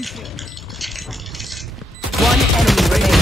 One enemy remaining.